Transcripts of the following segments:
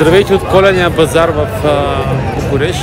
Здравейте от коления базар в Букуреш.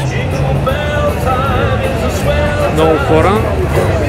Много хора,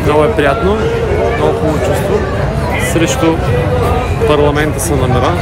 много е приятно, много хубаво чувство. Срещу парламента се намира.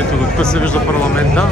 Ето тук се вижда парламента.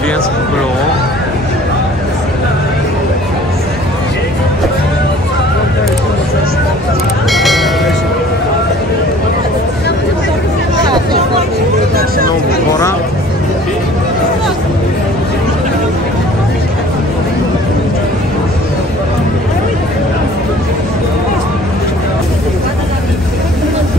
Клиентско крило. помидора.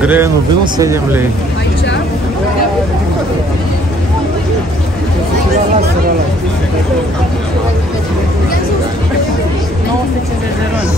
Гривен убил 7 лей.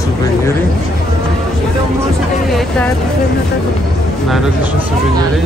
Сувенири. Най-различни сувениры?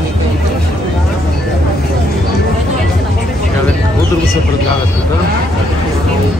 Какво друго се предлага тук?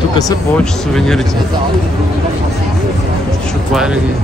Тук са повече сувенирите. Шоколадени.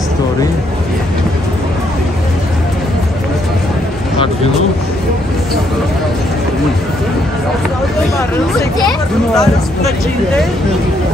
Истории. Адвино.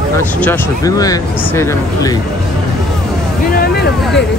Значи чаша вино е 7 лей. Viene a me lo vedere,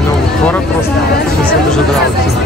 Много хора просто не се държат работа.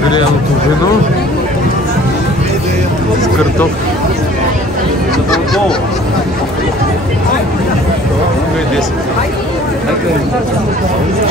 Греяното вино с картоф. Voltou. Vamos ver.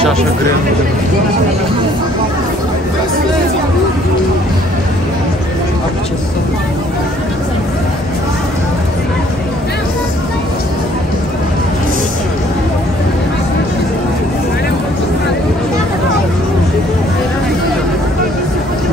Chacha grande.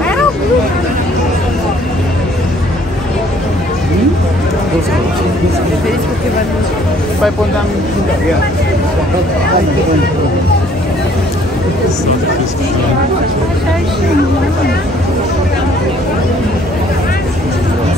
Era Hum? Vai pôr na minha.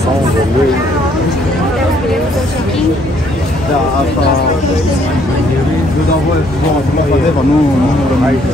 Só um vermelho. Da, asta... Eu dau voie să vă fac adevăr, nu, vai rămâi. Aici,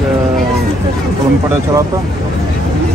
vom părea cealaltă?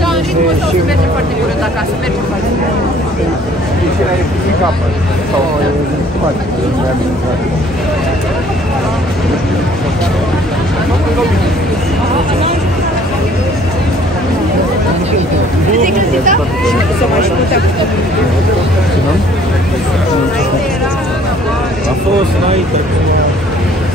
Da, nici nu poți să merge foarte curând acasă, mergi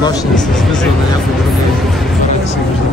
плащаниesi jis visą norėtų drabužį sugrįžti.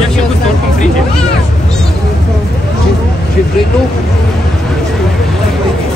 Я ще буду в приду. Чи прийду?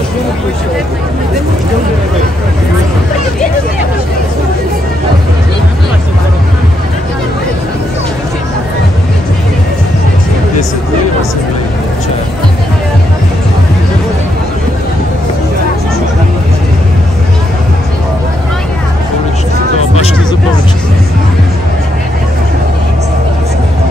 Поехали!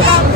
Yes.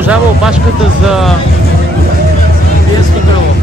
Продължава опашката за Виенски дела.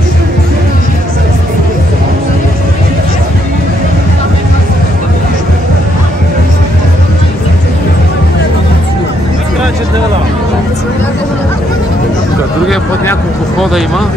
Та, Другия път няколко входа има.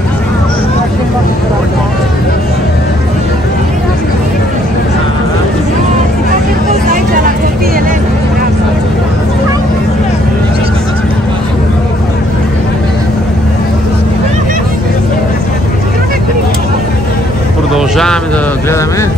Продължаваме да гледаме.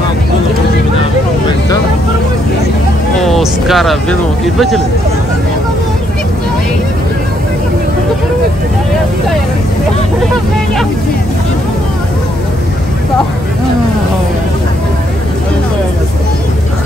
Малко по-набързо минаваме в момента. О, скара вино. Идвате ли?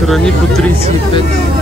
Храни по 35.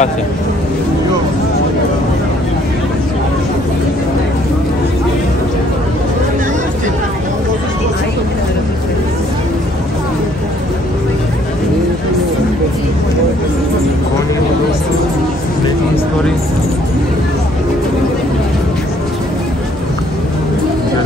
আছে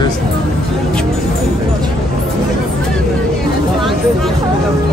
Интересно.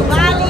Bali.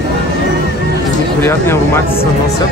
приятни аромати се носят.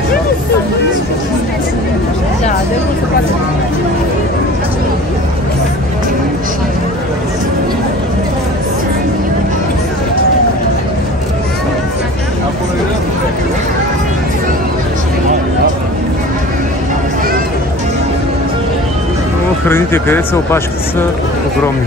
Но храните, къде са опашките са огромни.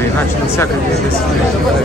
лей, значи навсякъде е 10 лей.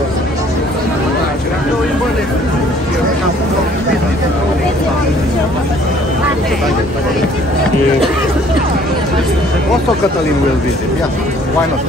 Also Catalin will visit, yeah. Why not?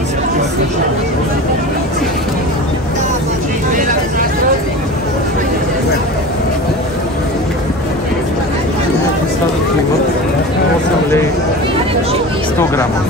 Сладък имат 8 lei 100 grama.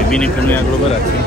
E bine că nu e aglomerație.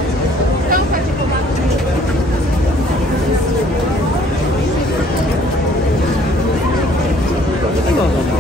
Da, da, da.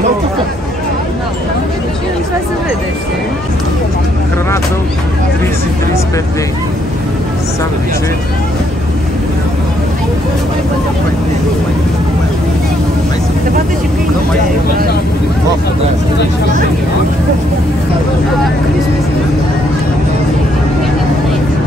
Não, não, não. trebuie să vedeți, știi? Hrana to 33 per day. Sandviče. Da poate și câini.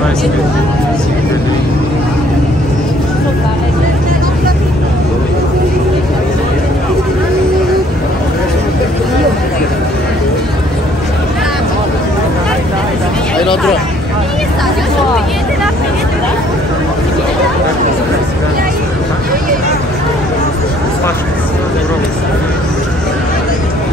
Vai ser, se perder.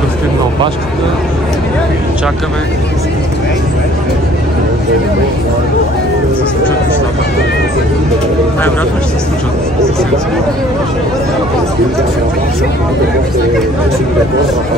Тук стоим на опашката, чакаме се случат нещата. Най-вероятно ще се случат съвсем.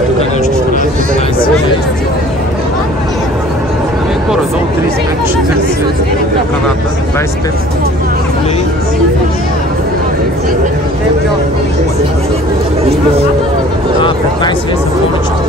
Тук нещо ще 15 лей. Е, горе-долу 35-40 храната, 25 лей. А, 15 лей са повечето.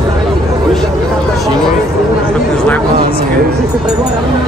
Пък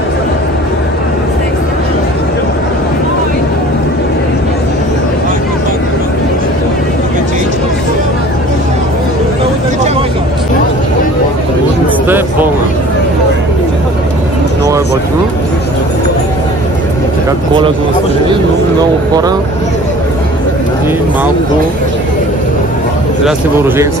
Здрасти въоръжени с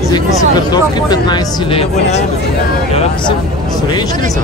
Взехме си картофки 15 лева. Я са суренички ли са?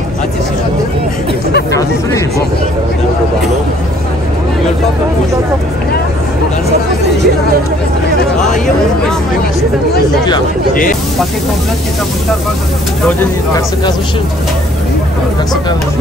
Бог. Тя. Роден, как се казваше? Как се казва?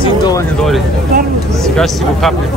Сингъла не. Сега ще си го хапнем.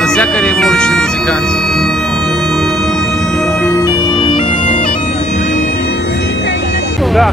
Навсякъде има улични музиканти. Да.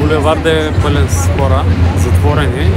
Булевард е пълен с хора, затворени.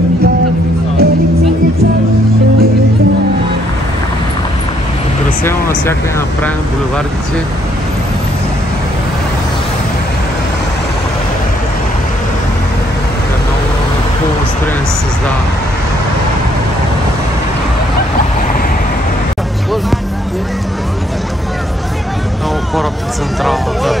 Централната се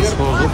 разхождат.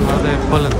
Това да е пълен.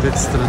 Двете страни.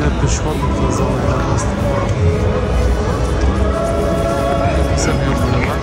Не пешеходната зона е доста. Самия булевард.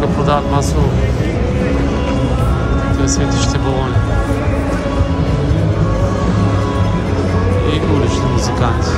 Тук продават масово тези светещи балони. И улични музиканти.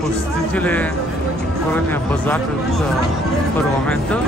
Посетители поредния базар от а, парламента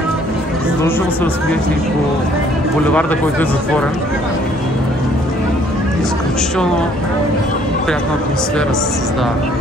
задължително се разходят и по булеварда, който е затворен. Изключително приятна атмосфера се създава.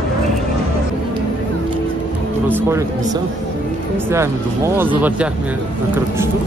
Разходихме се, стягаме до мола, завъртяхме на кръгчето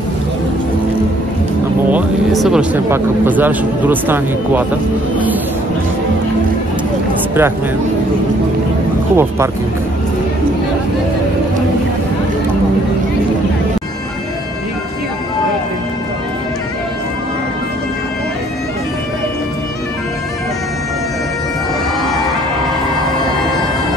на мола и се връщаме пак към пазара, защото друга стане колата. Спряхме хубав паркинг.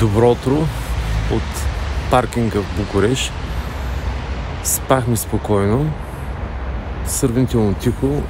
Добро утро от паркинга в Букуреш. Спахме спокойно, сравнително тихо.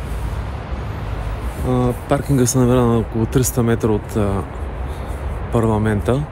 Паркинга се намира на около 300 метра от парламента.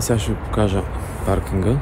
Сега ще ви покажа паркинга.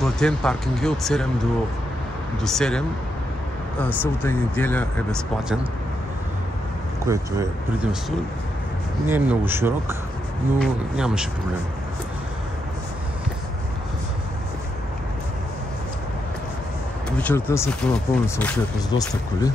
Платен паркинг е от 7 до, до 7. А, събота и неделя е безплатен, което е предимство. Не е много широк, но нямаше проблем. Вечерта се понапълни съответно с доста коли,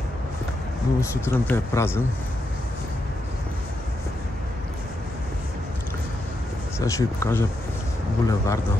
но сутринта е празен. Сега ще ви покажа булеварда.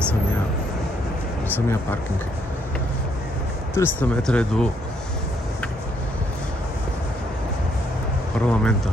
Самия, самия паркинг. 300 метра е до парламента.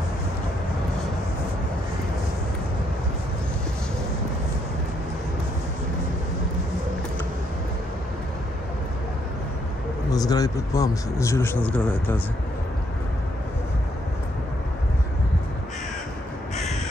На сгради предполагам, жилищна сграда е тази.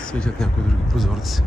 Светят някои други прозорци.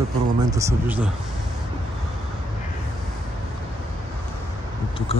Той парламента се вижда от тук.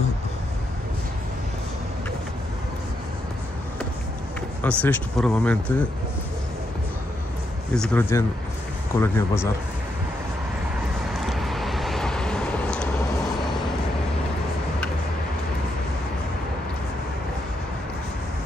А срещу парламента е изграден коледния базар.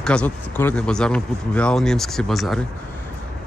Казват, коледния базар наподобявал немските базари.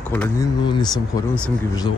Коледни, но не съм ходил, не съм ги виждал.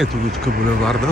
Ето го тук булеварда.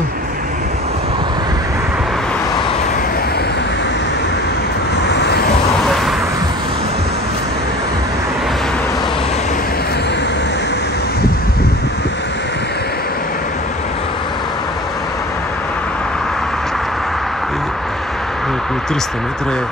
Около 300 метра е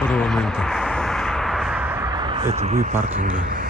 парламента. Ето го и паркинга.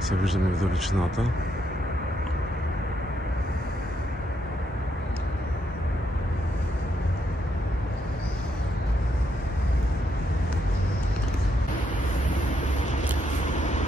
Се виждаме в далечината.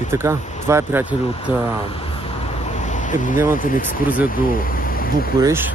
И така, това е приятели от еднодневната ни екскурзия до Букуреш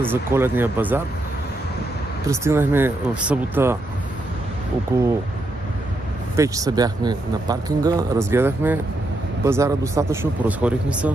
за коледния базар. Пристигнахме в събота около 5 часа бяхме на паркинга, разгледахме базара достатъчно, поразходихме се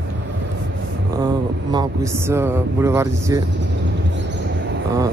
малко из а, булевардите.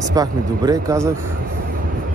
Спахме добре, казах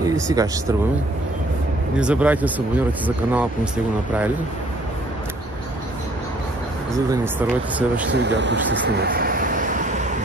и сега ще тръгваме. Не забравяйте да се абонирате за канала, ако не сте го направили, за да ни старвате следващите видеа, които ще снимат.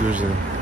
Довиждане!